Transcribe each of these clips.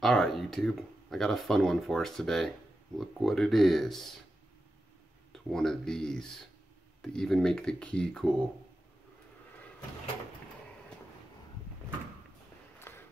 All right, YouTube, I got a fun one for us today. Look what it is. It's one of these. They even make the key cool.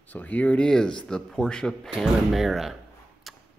So here it is, the Porsche Panamera.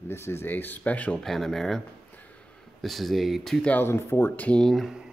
This is a special Panamera. This is a 2014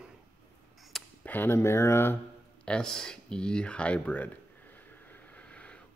Panamera SE Hybrid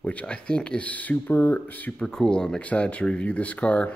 which I think is super, super cool. I'm excited to review this car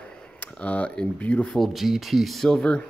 uh, in beautiful GT silver.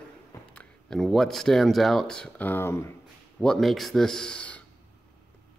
And what stands out, um, what makes this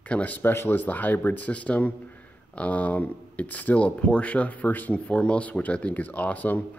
kind of special is the hybrid system. Um, it's still a Porsche first and foremost, which I think is awesome.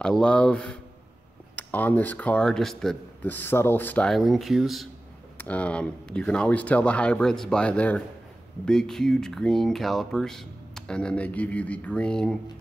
I love on this car just the, the subtle styling cues. Um, you can always tell the hybrids by their big, huge green calipers, and then they give you the green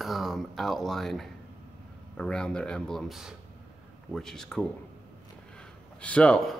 um, outline around their emblems, which is cool. So,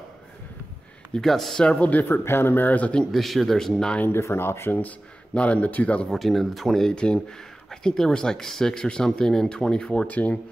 you've got several different Panameras. I think this year there's nine different options, not in the 2014, in the 2018. I think there was like six or something in 2014,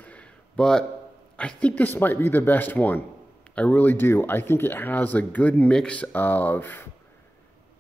but I think this might be the best one. I really do. I think it has a good mix of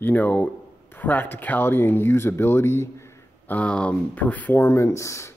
you know, practicality and usability, um, performance,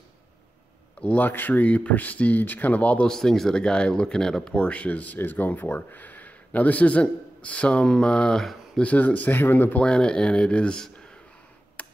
luxury, prestige, kind of all those things that a guy looking at a Porsche is, is going for. Now this isn't some, uh, this isn't saving the planet and it is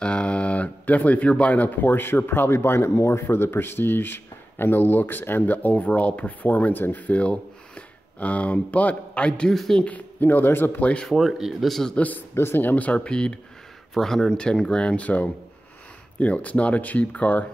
uh, definitely if you're buying a Porsche, you're probably buying it more for the prestige and the looks and the overall performance and feel. Um, but I do think, you know, there's a place for it. This is this this thing MSRP'd for 110 grand, so you know, it's not a cheap car.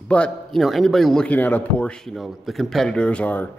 But, you know, anybody looking at a Porsche, you know, the competitors are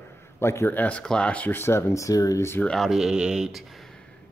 like your S-Class, your 7 Series, your Audi A8.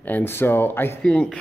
And so I think,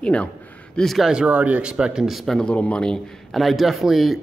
you know, these guys are already expecting to spend a little money. And I definitely,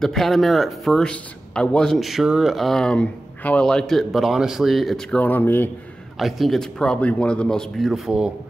the Panamera at first, I wasn't sure um, how I liked it, but honestly, it's grown on me. I think it's probably one of the most beautiful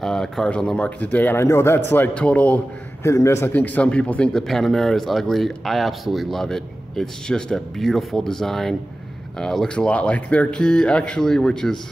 uh, cars on the market today. And I know that's like total hit and miss. I think some people think the Panamera is ugly. I absolutely love it. It's just a beautiful design. Uh, looks a lot like their key actually, which is,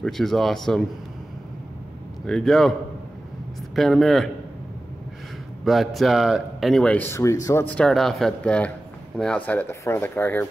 which is awesome. There you go. It's the Panamera. But uh, anyway, sweet. So let's start off at the, on the outside at the front of the car here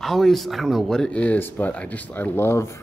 always, I don't know what it is, but I just, I love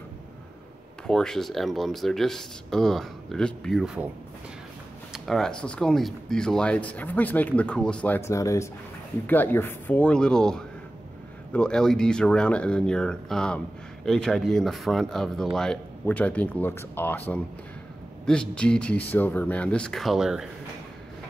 Porsche's emblems. They're just, ugh, they're just beautiful. All right, so let's go on these, these lights. Everybody's making the coolest lights nowadays. You've got your four little, little LEDs around it and then your um, HID in the front of the light, which I think looks awesome. This GT silver, man, this color,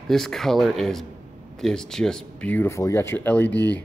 this color is, is just beautiful. You got your LED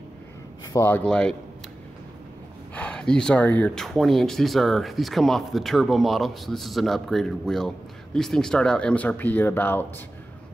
fog light these are your 20 inch, these are, these come off the turbo model, so this is an upgraded wheel. These things start out MSRP at about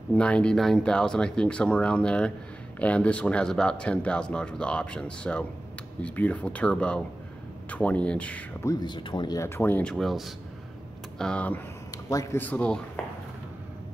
99,000, I think, somewhere around there. And this one has about $10,000 worth of options. So these beautiful turbo 20 inch, I believe these are 20, yeah, 20 inch wheels. Um, like this little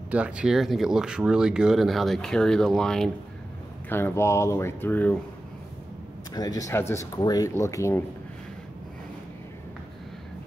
duct here, I think it looks really good and how they carry the line kind of all the way through. And it just has this great looking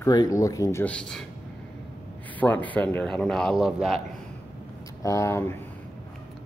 great looking just front fender. I don't know, I love that. Um,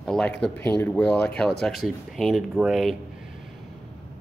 I like the painted wheel. I like how it's actually painted gray.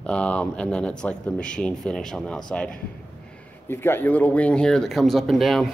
Um, and then it's like the machine finish on the outside. You've got your little wing here that comes up and down,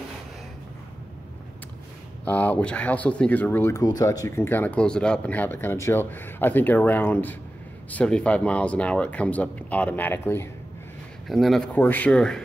uh, which I also think is a really cool touch. You can kind of close it up and have it kind of chill. I think at around 75 miles an hour, it comes up automatically. And then of course your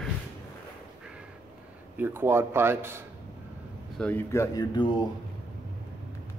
your quad pipes. So you've got your dual,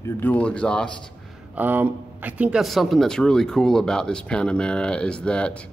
your dual exhaust. Um, I think that's something that's really cool about this Panamera is that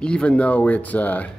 even though it's a,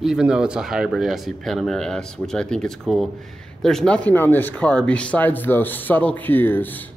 even though it's a hybrid SE Panamera S, which I think is cool, there's nothing on this car besides those subtle cues,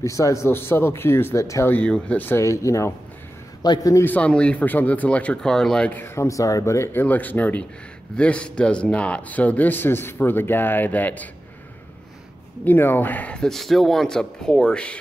besides those subtle cues that tell you, that say, you know, like the Nissan Leaf or something that's an electric car, like, I'm sorry, but it, it looks nerdy. This does not. So this is for the guy that, you know, that still wants a Porsche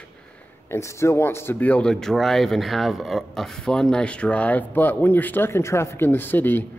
and still wants to be able to drive and have a, a, fun, nice drive. But when you're stuck in traffic in the city,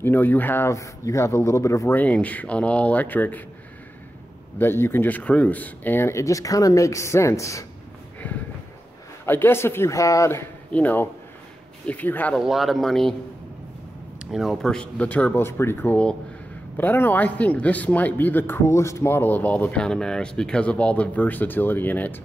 you know, you have, you have a little bit of range on all electric that you can just cruise. And it just kind of makes sense. I guess if you had, you know, if you had a lot of money, you know, the turbo's pretty cool. But I don't know, I think this might be the coolest model of all the Panameras because of all the versatility in it.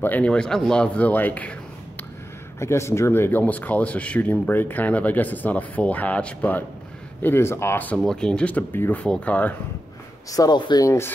But anyways, I love the like, I guess in Germany they almost call this a shooting brake kind of. I guess it's not a full hatch, but it is awesome looking. Just a beautiful car. Subtle things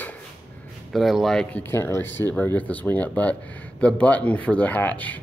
that I like. You can't really see it very good this wing up, but the button for the hatch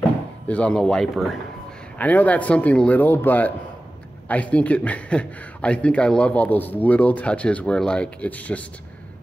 is on the wiper. I know that's something little, but I think it, I think I love all those little touches where like it's just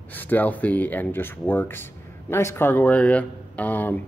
stealthy and just works. Nice cargo area. Um,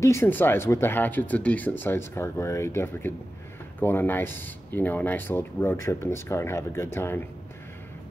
decent size. With the hatch it's a decent sized cargo area. You definitely could go on a nice you know a nice little road trip in this car and have a good time.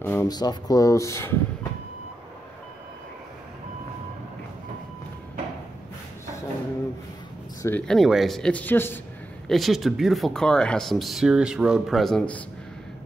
Um, soft close. So, let's see. Anyways it's just it's just a beautiful car it has some serious road presence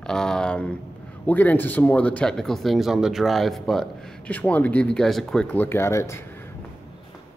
um, we'll get into some more of the technical things on the drive but just wanted to give you guys a quick look at it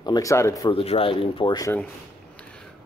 I'm excited for the driving portion.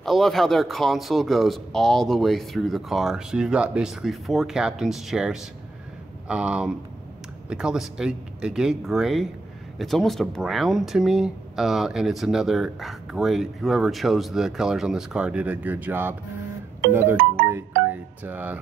I love how their console goes all the way through the car. So you've got basically four captain's chairs. Um, they call this a agate gray. It's almost a brown to me, uh, and it's another great, whoever chose the colors on this car did a good job. Another great, great uh,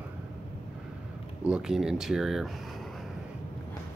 looking interior.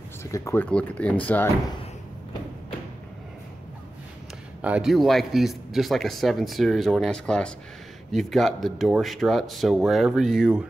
Let's take a quick look at the inside. I do like these, just like a 7 Series or an S-Class, you've got the door strut, so wherever you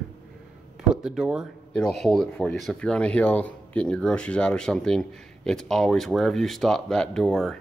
put the door, it'll hold it for you. So if you're on a hill getting your groceries out or something, it's always wherever you stop that door,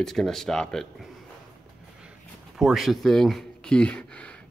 it's gonna stop it. Porsche thing, key,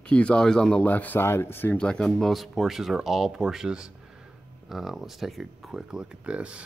key's always on the left side. It seems like on most Porsches or all Porsches. Uh, let's take a quick look at this.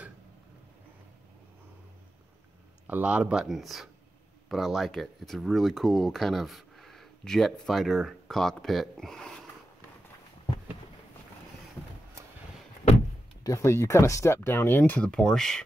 A lot of buttons but I like it. It's a really cool kind of jet fighter cockpit. Definitely, you kind of step down into the Porsche,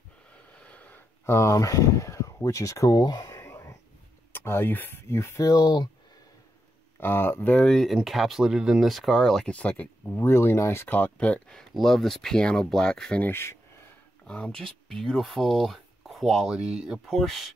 um, which is cool. Uh, you you feel uh, very encapsulated in this car, like it's like a really nice cockpit. Love this piano black finish. Um, just beautiful quality. Porsche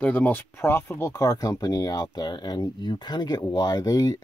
they're the most profitable car company out there and you kind of get why they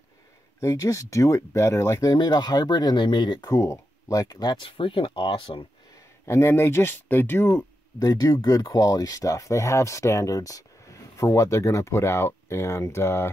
they just do it better like they made a hybrid and they made it cool like that's freaking awesome and then they just they do they do good quality stuff. They have standards for what they're going to put out and uh,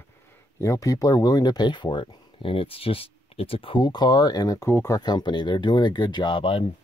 you know people are willing to pay for it. And it's just it's a cool car and a cool car company. They're doing a good job. I'm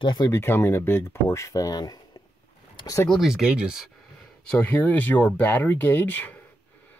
definitely becoming a big porsche fan. Let's take a look at these gauges. So here is your battery gauge.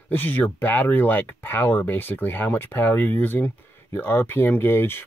This is your battery like power basically, how much power you're using. Your RPM gauge,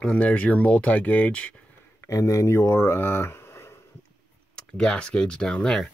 and there's your multi-gauge, and then your uh, gas gauge down there.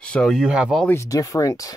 So you have all these different,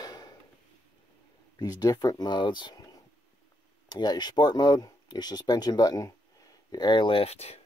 these different modes. You got your sport mode, your suspension button, your airlift,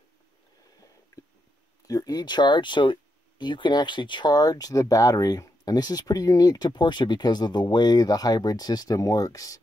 your e-charge. So you can actually charge the battery. And this is pretty unique to Porsche because of the way the hybrid system works,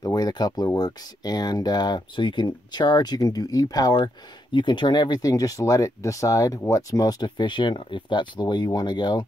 the way the coupler works. And uh, so you can charge, you can do e-power, you can turn everything, just let it decide what's most efficient, if that's the way you want to go.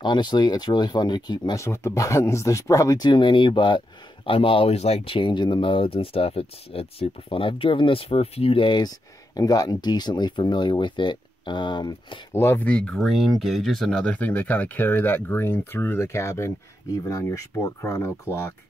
Honestly, it's really fun to keep messing with the buttons. There's probably too many, but I'm always like changing the modes and stuff. It's it's super fun. I've driven this for a few days and gotten decently familiar with it. Um, love the green gauges. Another thing, they kind of carry that green through the cabin, even on your Sport Chrono clock.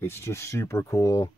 It's just super cool.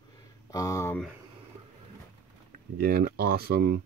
Um, again, awesome,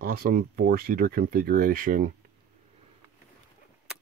awesome four-seater configuration.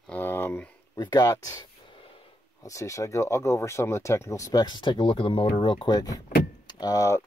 Um, we've got, let's see, so I go, I'll go over some of the technical specs. Let's take a look at the motor real quick. Uh,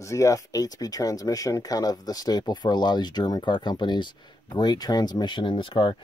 ZF 8-speed transmission, kind of the staple for a lot of these German car companies. Great transmission in this car.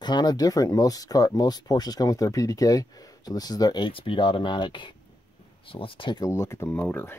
kind of different. Most car, most Porsches come with their PDK, so this is their eight-speed automatic. So let's take a look at the motor.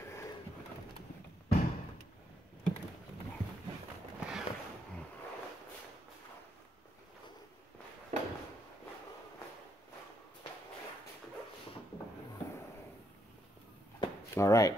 All right,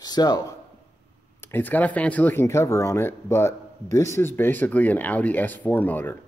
so it's got a fancy looking cover on it, but this is basically an Audi S4 motor.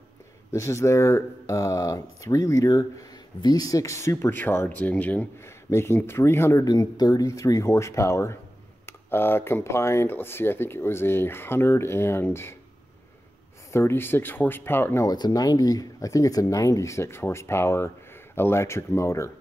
This is their uh, 3 liter V6 supercharged engine, making 333 horsepower. Uh, combined, let's see, I think it was a 136 horsepower. No, it's a 90, I think it's a 96 horsepower electric motor.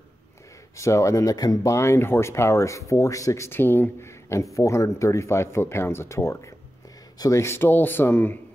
So, and then the combined horsepower is 416 and 435 foot-pounds of torque. So they stole some,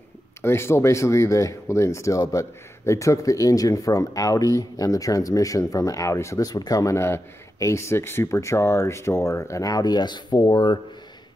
they stole basically the, well they didn't steal it, but they took the engine from Audi and the transmission from Audi. So this would come in a A6 supercharged or an Audi S4.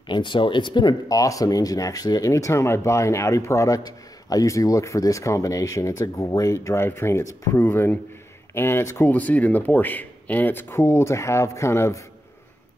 And so it's been an awesome engine actually. Anytime I buy an Audi product, I usually look for this combination. It's a great drivetrain, it's proven, and it's cool to see it in the Porsche and it's cool to have kind of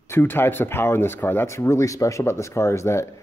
two types of power in this car. That's really special about this car is that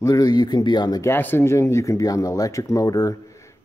literally you can be on the gas engine, you can be on the electric motor,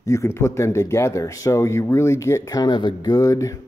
you can put them together. So you really get kind of a good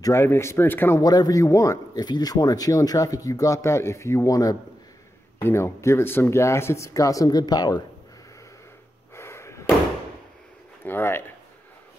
driving experience, kind of whatever you want. If you just want to chill in traffic, you got that. If you want to, you know, give it some gas, it's got some good power. All right.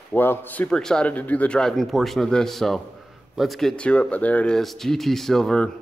Well, super excited to do the driving portion of this, so let's get to it, but there it is. GT Silver,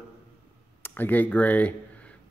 agate gray,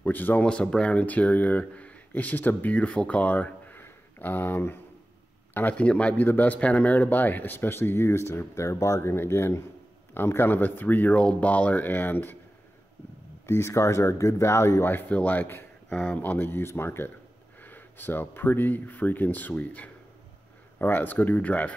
which is almost a brown interior. It's just a beautiful car. Um, and I think it might be the best Panamera to buy, especially used. They're, they're a bargain. Again, I'm kind of a three-year-old baller, and these cars are a good value, I feel like, um, on the used market. So pretty freaking sweet. All right, let's go do a drive.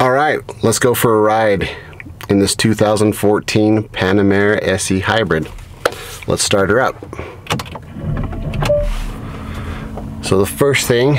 All right, let's go for a ride in this 2014 Panamera SE Hybrid. Let's start her up. So the first thing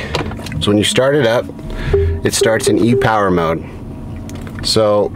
is when you start it up, it starts in e-power mode. So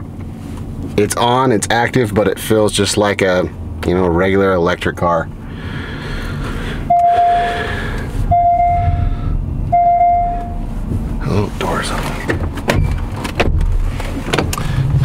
it's on, it's active, but it feels just like a, you know, regular electric car.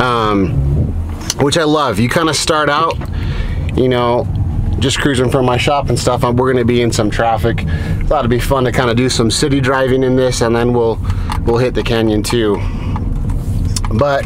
Um, which I love. You kind of start out, you know, just cruising from my shop and stuff. We're going to be in some traffic. Thought it'd be fun to kind of do some city driving in this, and then we'll we'll hit the canyon too. But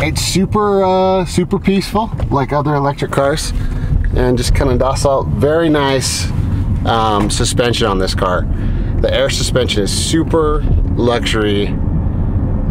it's super uh, super peaceful, like other electric cars, and just kind of docile. Very nice um, suspension on this car. The air suspension is super luxury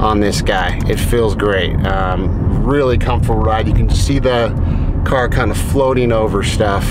on this guy. It feels great. Um, really comfortable ride. You can see the car kind of floating over stuff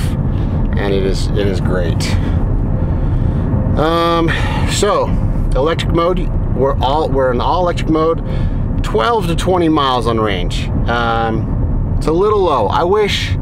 and it is it is great. Um, so electric mode, we're all we're in all electric mode, 12 to 20 miles on range. Um, it's a little low. I wish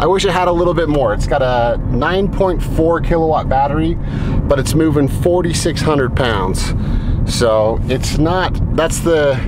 I wish it had a little bit more. It's got a 9.4 kilowatt battery, but it's moving 4,600 pounds. So it's not, that's the,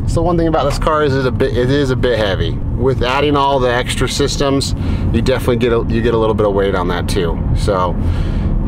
that's the one thing about this car is it, a bit, it is a bit heavy. With adding all the extra systems, you definitely get a, you get a little bit of weight on that too. So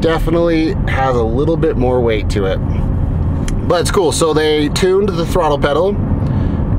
definitely has a little bit more weight to it. But it's cool. So they tuned the throttle pedal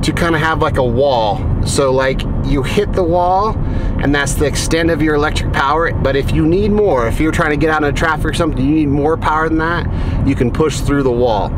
to kind of have like a wall. So like you hit the wall and that's the extent of your electric power. But if you need more, if you're trying to get out into traffic or something, you need more power than that, you can push through the wall,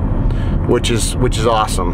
which is, which is awesome.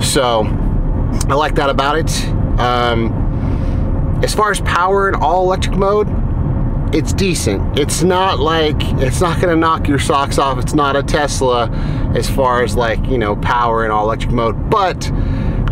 So I like that about it. Um, as far as power in all electric mode, it's decent. It's not like, it's not gonna knock your socks off. It's not a Tesla as far as like, you know, power and all electric mode, but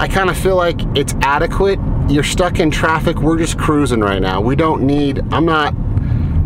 I kind of feel like it's adequate. You're stuck in traffic. We're just cruising right now. We don't need, I'm not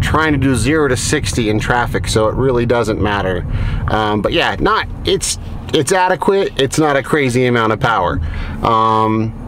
trying to do zero to 60 in traffic, so it really doesn't matter. Um, but yeah, not, it's, it's adequate. It's not a crazy amount of power. Um,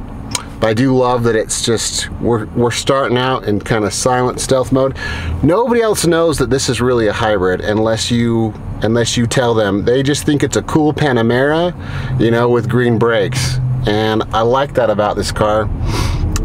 But I do love that it's just, we're, we're starting out in kind of silent stealth mode. Nobody else knows that this is really a hybrid unless you unless you tell them. They just think it's a cool Panamera, you know, with green brakes. And I like that about this car.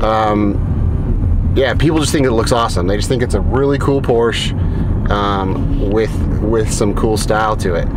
Um, yeah, people just think it looks awesome. They just think it's a really cool Porsche um, with with some cool style to it.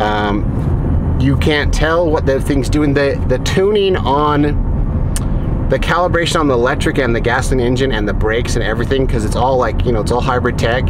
Um, you can't tell what the thing's doing. The the tuning on the calibration on the electric and the gasoline engine and the brakes and everything because it's all like you know it's all hybrid tech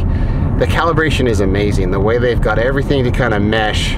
the calibration is amazing. The way they've got everything to kind of mesh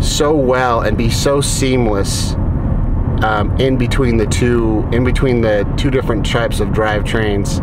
so well and be so seamless um, in between the two in between the two different types of drivetrains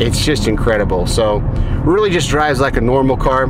it's just incredible. So really just drives like a normal car.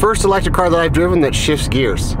First electric car that I've driven that shifts gears.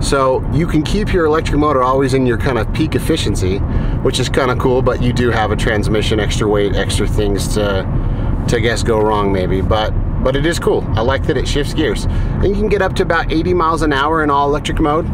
So you can keep your electric motor always in your kind of peak efficiency, which is kind of cool, but you do have a transmission, extra weight, extra things to, to guess go wrong maybe, but but it is cool. I like that it shifts gears. And you can get up to about 80 miles an hour in all electric mode,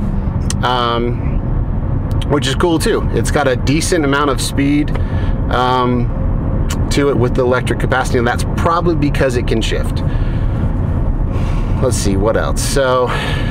um, which is cool too. It's got a decent amount of speed um, to it with the electric capacity, and that's probably because it can shift let's see what else so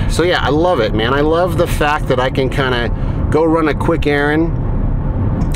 so yeah I love it man I love the fact that I can kind of go run a quick errand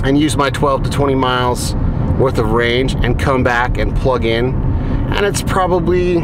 and use my 12 to 20 miles worth of range and come back and plug in and it's probably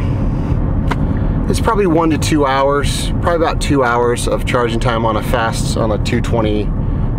it's probably one to two hours probably about two hours of charging time on a fast on a 220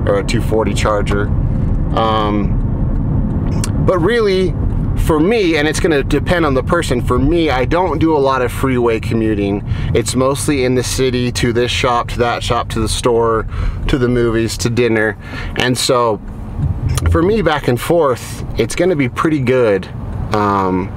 or a 240 charger um, but really for me, and it's going to depend on the person, for me, I don't do a lot of freeway commuting. It's mostly in the city to this shop, to that shop, to the store, to the movies, to dinner. And so for me, back and forth, it's going to be pretty good. Um,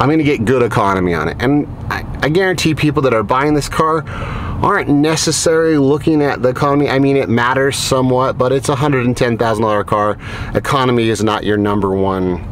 I'm going to get good economy on it. And I, I guarantee people that are buying this car aren't necessarily looking at the economy. I mean, it matters somewhat, but it's a $110,000 car. Economy is not your number one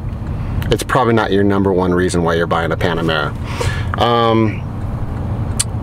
it's probably not your number one reason why you're buying a Panamera. Um,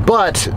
but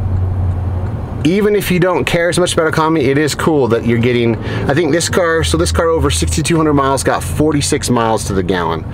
even if you don't care as much about economy, it is cool that you're getting, I think this car, so this car over 6,200 miles got 46 miles to the gallon.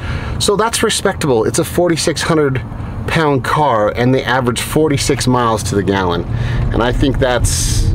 So that's respectable. It's a 4,600 pound car and they average 46 miles to the gallon. And I think that's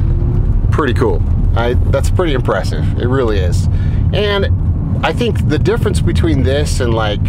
pretty cool. I, that's pretty impressive. It really is. And I think the difference between this and like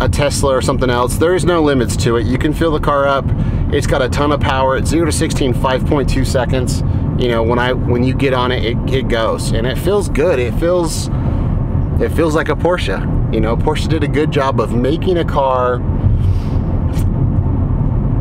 a Tesla or something else, there is no limits to it. You can fill the car up. It's got a ton of power. It's 0 to 16 5.2 seconds. You know, when I when you get on it, it, it goes and it feels good. It feels it feels like a Porsche. You know, Porsche did a good job of making a car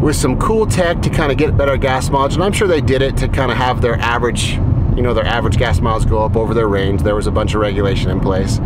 with some cool tech to kind of get better gas mileage. And I'm sure they did it to kind of have their average you know, their average gas miles go up over their range. There was a bunch of regulation in place.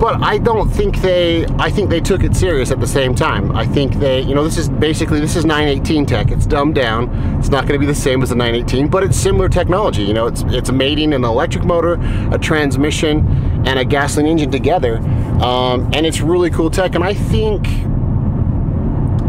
But I don't think they, I think they took it serious at the same time. I think they, you know, this is basically, this is 918 tech. It's dumbed down. It's not gonna be the same as the 918, but it's similar technology. You know, it's, it's mating an electric motor, a transmission, and a gasoline engine together. Um, and it's really cool tech. And I think,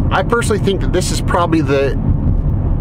I personally think that this is probably the,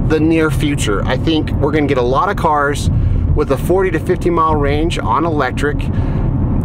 the near future. I think we're gonna get a lot of cars with a 40 to 50 mile range on electric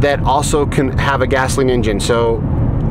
that also can have a gasoline engine. So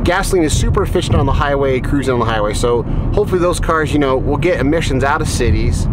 gasoline is super efficient on the highway, cruising on the highway. So hopefully those cars, you know, will get emissions out of cities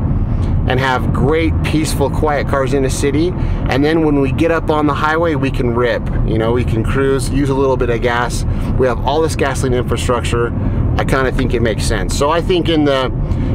and have great, peaceful, quiet cars in a city. And then when we get up on the highway, we can rip. You know, we can cruise, use a little bit of gas. We have all this gasoline infrastructure. I kind of think it makes sense. So I think in the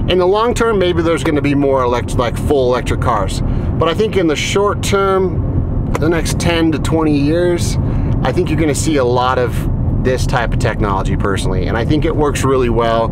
in the long term, maybe there's going to be more electric, like full electric cars. But I think in the short term, the next 10 to 20 years, I think you're going to see a lot of this type of technology personally. And I think it works really well.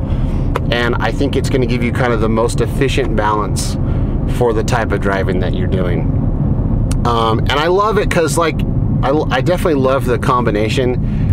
And I think it's going to give you kind of the most efficient balance for the type of driving that you're doing. Um, and I love it because like, I, I definitely love the combination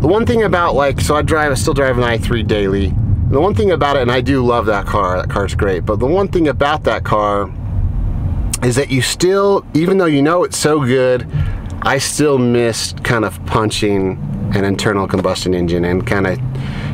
the one thing about like, so I drive, I still drive an i3 daily. The one thing about it, and I do love that car, that car's great, but the one thing about that car is that you still, even though you know it's so good, I still miss kind of punching an internal combustion engine and kind of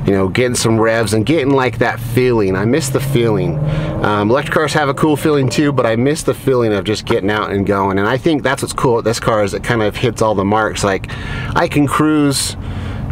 you know, getting some revs and getting like that feeling. I miss the feeling. Um, electric cars have a cool feeling too, but I miss the feeling of just getting out and going. And I think that's what's cool with this car is it kind of hits all the marks. Like I can cruise,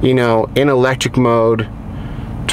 you know, in electric mode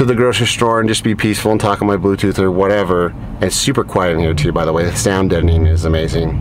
to the grocery store and just be peaceful and talk on my Bluetooth or whatever. And it's super quiet in here too, by the way. The sound deadening is amazing.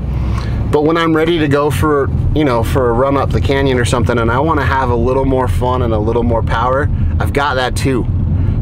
But when I'm ready to go for, you know, for a run up the canyon or something and I want to have a little more fun and a little more power, I've got that too.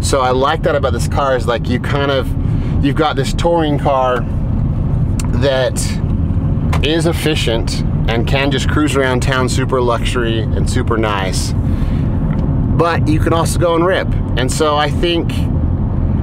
So I like that about this car is like you kind of, you've got this touring car that is efficient and can just cruise around town super luxury and super nice. But you can also go and rip. And so I think,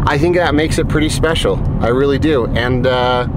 I think that makes it pretty special. I really do. And, uh,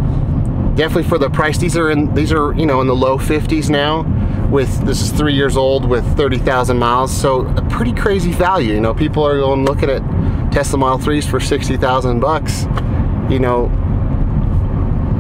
definitely for the price. These are in these are you know in the low 50s now. With this is three years old with 30,000 miles, so a pretty crazy value. You know, people are going looking at Tesla Model 3s for 60,000 bucks. You know,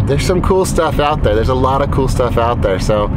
there's some cool stuff out there. There's a lot of cool stuff out there. So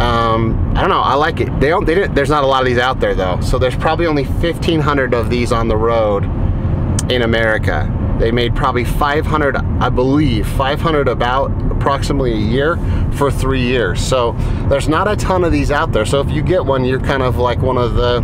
um, I don't know. I like it. They don't. They didn't. There's not a lot of these out there though. So there's probably only 1,500 of these on the road in America. They made probably 500, I believe, 500 about approximately a year for three years. So there's not a ton of these out there. So if you get one, you're kind of like one of the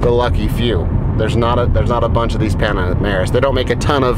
the lucky few. There's not a there's not a bunch of these Panameras. They don't make a ton of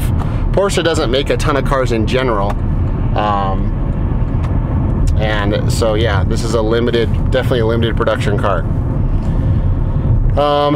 Porsche doesn't make a ton of cars in general. Um, and so yeah, this is a limited, definitely a limited production car. Um,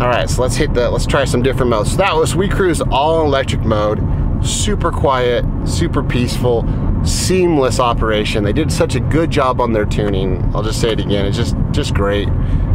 all right, so let's hit the, let's try some different modes. So that was, we cruise all electric mode, super quiet, super peaceful, seamless operation. They did such a good job on their tuning. I'll just say it again, it's just, just great.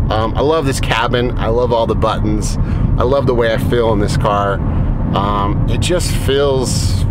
Um, I love this cabin. I love all the buttons. I love the way I feel in this car. Um, it just feels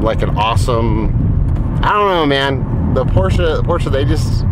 like an awesome, I don't know, man. The Porsche, Porsche, they just,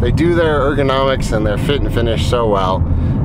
they do their ergonomics and their fit and finish so well.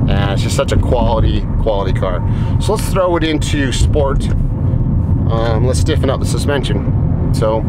And it's just such a quality quality car. So let's throw it into sport. Um, let's stiffen up the suspension. So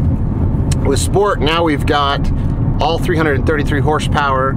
with sport now we've got all 333 horsepower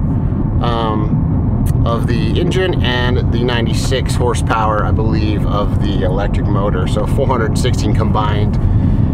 um, of the engine and the 96 horsepower I believe of the electric motor. So 416 combined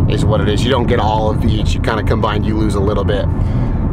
is what it is you don't get all of each you kind of combine, you lose a little bit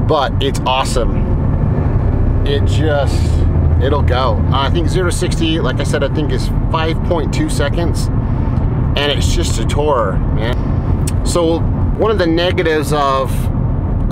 but it's awesome it just it'll go. Uh, I think 0 to 60, like I said, I think is 5.2 seconds. And it's just a tour, man. So one of the negatives of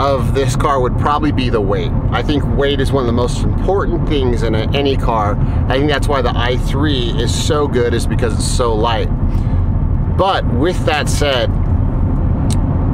of this car would probably be the weight. I think weight is one of the most important things in a, any car. I think that's why the i3 is so good is because it's so light. But with that said,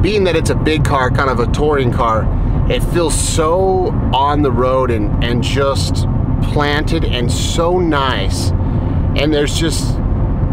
being that it's a big car, kind of a touring car, it feels so on the road and, and just planted and so nice. And there's just,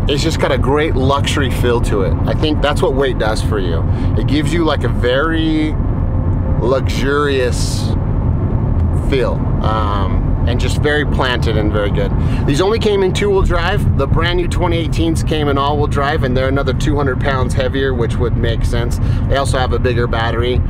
it's just got a great luxury feel to it. I think that's what weight does for you. It gives you like a very luxurious feel. Um, and just very planted and very good. These only came in two-wheel drive. The brand new 2018s came in all-wheel drive and they're another 200 pounds heavier, which would make sense. They also have a bigger battery.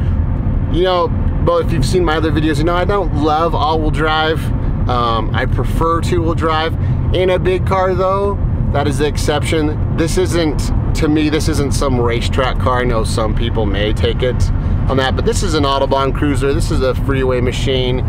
You know, but if you've seen my other videos, you know I don't love all-wheel drive. Um, I prefer two-wheel drive. In a big car though, that is the exception. This isn't, to me, this isn't some racetrack car. I know some people may take it on that, but this is an Autobahn cruiser. This is a freeway machine,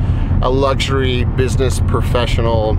a luxury business professional,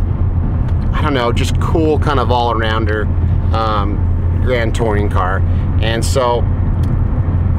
I don't know, just cool kind of all-arounder um, grand touring car. And so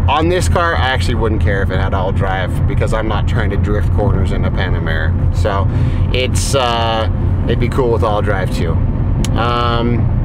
on this car, I actually wouldn't care if it had all drive because I'm not trying to drift corners in a Panamera. So it's uh, it'd be cool with all drive too. Um,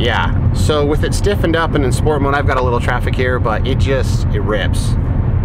yeah, so with it stiffened up and in sport mode, I've got a little traffic here, but it just, it rips.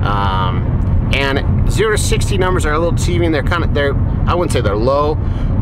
Um, and 0 to 60 numbers are a little deceiving. They're kind of, they're, I wouldn't say they're low,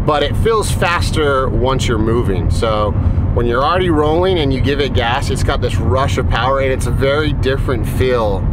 but it feels faster once you're moving. So when you're already rolling and you give it gas, it's got this rush of power and it's a very different feel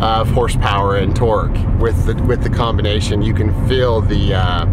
of horsepower and torque with the with the combination. You can feel the uh,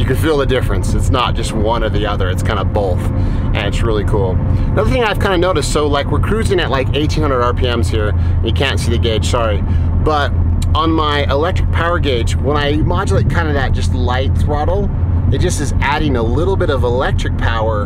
you can feel the difference. It's not just one or the other, it's kind of both, and it's really cool. Another thing I've kind of noticed, so like we're cruising at like 1800 RPMs here, you can't see the gauge, sorry, but on my electric power gauge, when I modulate kind of that just light throttle, it just is adding a little bit of electric power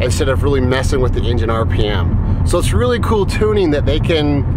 instead of really messing with the engine RPM. So it's really cool tuning that they can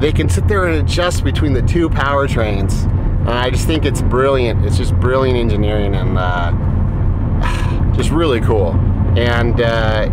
they can sit there and adjust between the two powertrains. And I just think it's brilliant. It's just brilliant engineering and uh, just really cool. And uh,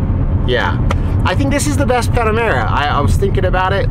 yeah, I think this is the best Panamera. I, I was thinking about it.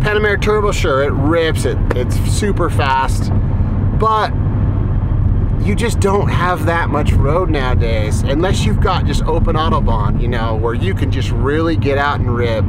Panamera Turbo, sure, it rips, it, it's super fast, but you just don't have that much road nowadays unless you've got just open autobahn you know where you can just really get out and rip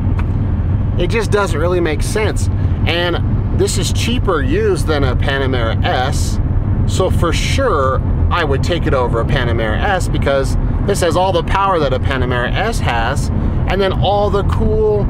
it just doesn't really make sense and this is cheaper used than a Panamera S so for sure I would take it over a Panamera S because this has all the power that a Panamera S has and then all the cool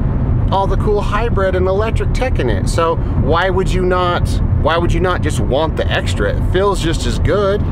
all the cool hybrid and electric tech in it so why would you not why would you not just want the extra? It feels just as good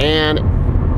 and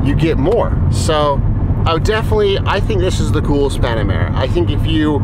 you get more. So I would definitely, I think this is the coolest Panamera. I think if you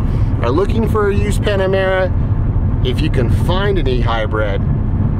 are looking for a used Panamera, if you can find an e-hybrid,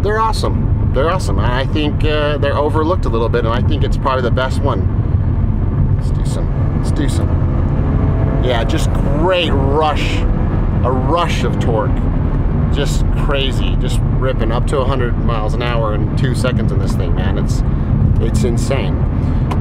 they're awesome. They're awesome. And I think uh, they're overlooked a little bit and I think it's probably the best one. Let's do some, let's do some. Yeah, just great rush, a rush of torque just crazy, just ripping up to 100 miles an hour in two seconds in this thing, man. It's it's insane.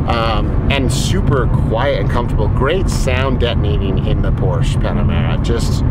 Um, and super quiet and comfortable. Great sound deadening in the Porsche Panamera. Just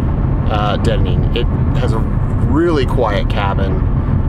uh, deadening. It has a really quiet cabin.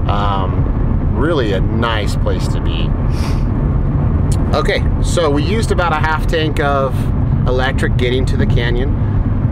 Um, really a nice place to be. Okay, so we used about a half tank of electric getting to the canyon.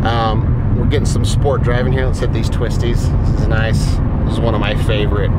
Um, we're getting some sport driving here. Let's hit these twisties. This is nice. This is one of my favorite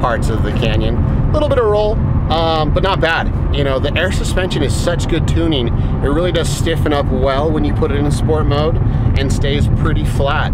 parts of the canyon. A little bit of roll, um, but not bad. You know, the air suspension is such good tuning. It really does stiffen up well when you put it in sport mode and stays pretty flat.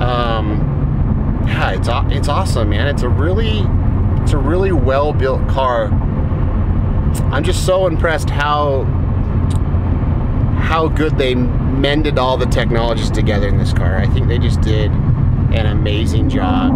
Um, yeah, it's, it's awesome, man. It's a really, it's a really well-built car. I'm just so impressed how, how good they mended all the technologies together in this car. I think they just did an amazing job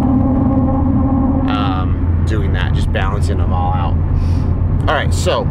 um, doing that, just balancing them all out. All right, so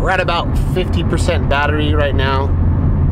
we're at about 50% battery right now.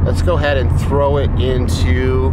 Let's go ahead and throw it into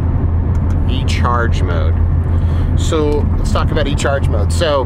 e-charge mode. So let's talk about e-charge mode. So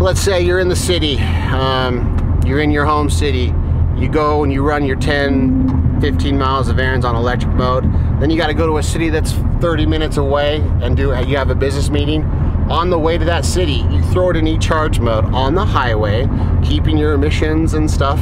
let's say you're in the city, um, you're in your home city, you go and you run your 10, 15 miles of errands on electric mode. Then you got to go to a city that's 30 minutes away and do you have a business meeting. On the way to that city, you throw it in e-charge mode on the highway, keeping your emissions and stuff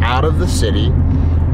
out of the city.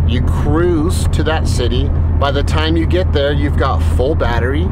You cruise to that city. By the time you get there, you've got full battery,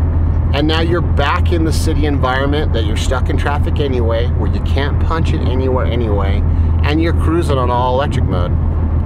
and now you're back in the city environment that you're stuck in traffic anyway, where you can't punch it anywhere anyway, and you're cruising on all electric mode.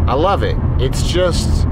I love it. It's just,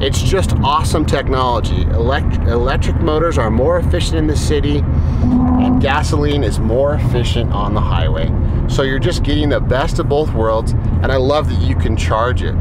it's just awesome technology. Elect electric motors are more efficient in the city and gasoline is more efficient on the highway. So you're just getting the best of both worlds and I love that you can charge it.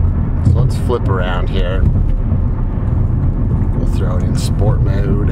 Let's flip around here. We'll throw it in sport mode.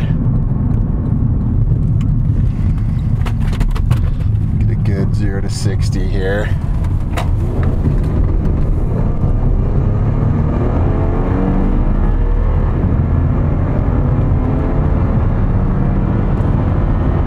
Get a good zero to 60 here.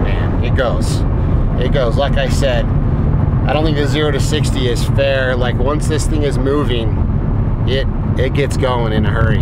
And it goes. It goes. Like I said, I don't think the 0 to 60 is fair. Like once this thing is moving, it it gets going in a hurry.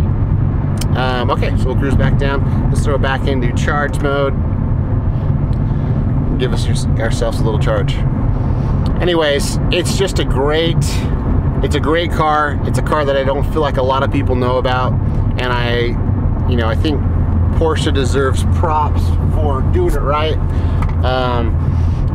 Um, okay, so we'll cruise back down. Let's throw it back into charge mode. Give us ourselves a little charge. Anyways, it's just a great, it's a great car. It's a car that I don't feel like a lot of people know about. And I, you know, I think Porsche deserves props for doing it right. Um,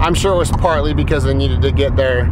I'm sure it was partly because they needed to get their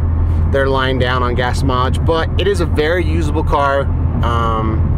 their lying down on gas mileage, but it is a very usable car. Um,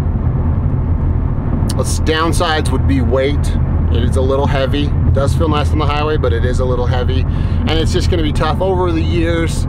its downsides would be weight. It is a little heavy. It does feel nice on the highway, but it is a little heavy, and it's just going to be tough over the years.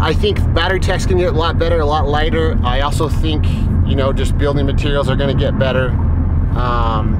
I think battery tech's gonna get a lot better, a lot lighter. I also think, you know, just building materials are gonna get better. Um,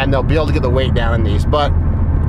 and they'll be able to get the weight down in these. But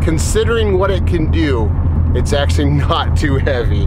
considering what it can do, it's actually not too heavy.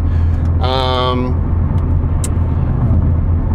Um,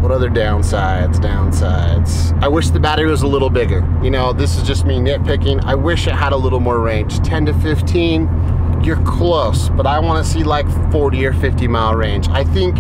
what other downsides? Downsides. I wish the battery was a little bigger. You know, this is just me nitpicking. I wish it had a little more range. 10 to 15, you're close, but I want to see like 40 or 50 mile range. I think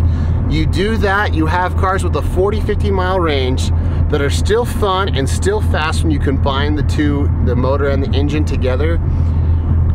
you do that, you have cars with a 40, 50 mile range that are still fun and still fast when you combine the two, the motor and the engine together.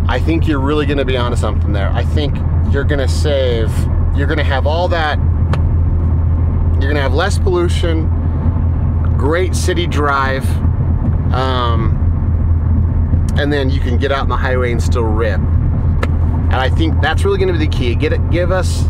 I think you're really going to be onto something there. I think you're going to save, you're going to have all that you're gonna have less pollution, great city drive, um, and then you can get out on the highway and still rip. And I think that's really gonna be the key. Get it, give us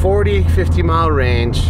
40, 50 mile range.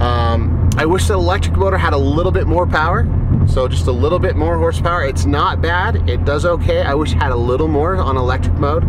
Um, I wish the electric motor had a little bit more power. So just a little bit more horsepower. It's not bad. It does okay. I wish it had a little more on electric mode.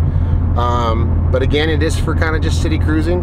Um, but again, it is for kind of just city cruising.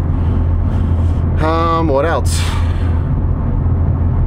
Um, what else?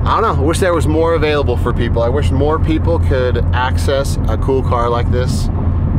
I don't know. I wish there was more available for people. I wish more people could access a cool car like this.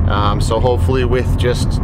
Um, so hopefully with just,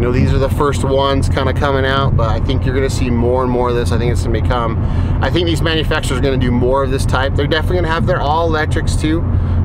you know, these are the first ones kind of coming out, but I think you're going to see more and more of this. I think it's going to become, I think these manufacturers are going to do more of this type. They're definitely going to have their all electrics too.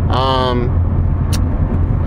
Um,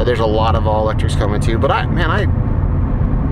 there's a lot of all electrics coming too, but I, man, I,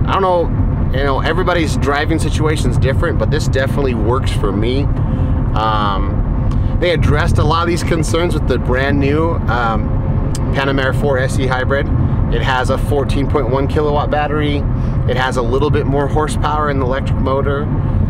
I don't know you know, everybody's driving situation is different, but this definitely works for me. Um, they addressed a lot of these concerns with the brand new um, Panamera 4 SE Hybrid. It has a 14.1 kilowatt battery. It has a little bit more horsepower in the electric motor.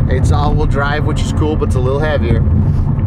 It's all-wheel drive, which is cool, but it's a little heavier.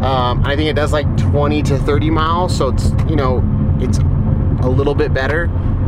Um, I think it does like 20 to 30 miles, so it's, you know, it's a little bit better.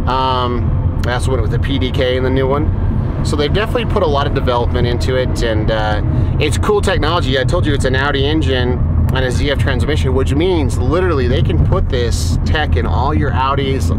Um, I also went with the PDK in the new one. So they've definitely put a lot of development into it and uh, it's cool technology. I told you it's an Audi engine and a ZF transmission, which means literally they can put this tech in all your Audis,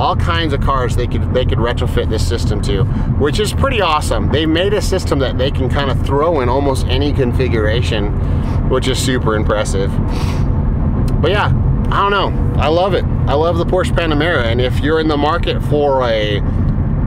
all kinds of cars they could they could retrofit this system to, which is pretty awesome. They made a system that they can kind of throw in almost any configuration, which is super impressive. But yeah, I don't know. I love it. I love the Porsche Panamera, and if you're in the market for a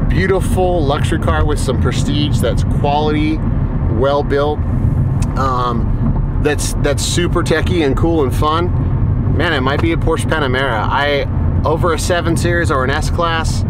beautiful luxury car with some prestige that's quality, well built, um, that's that's super techy and cool and fun. Man, it might be a Porsche Panamera. I over a 7 Series or an S-Class,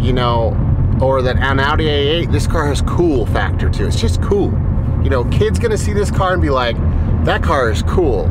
you know, or that an Audi A8, this car has cool factor too. It's just cool. You know, kids gonna see this car and be like, that car is cool.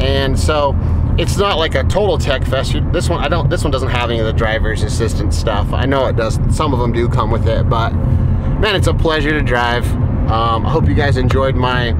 And so it's not like a total tech fest. This one, I don't. This one doesn't have any of the driver's assistant stuff. I know it does. Some of them do come with it, but man, it's a pleasure to drive. Um, I hope you guys enjoyed my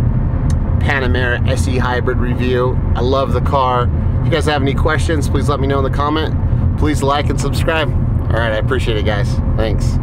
Panamera SE Hybrid review. I love the car. You guys have any questions, please let me know in the comment. Please like and subscribe. All right, I appreciate it, guys. Thanks.